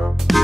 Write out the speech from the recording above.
Bye.